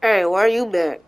Hey, where you been?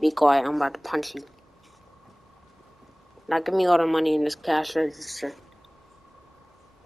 Be quiet, I'm about to punch you. Now give me all the money in this cash register.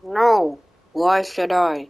No, why should I?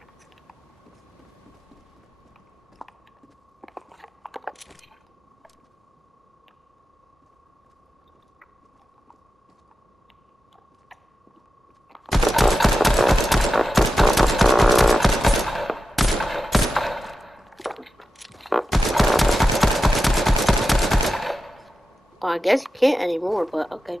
Well, I guess you can't anymore, but okay.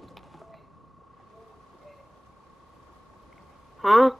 Huh?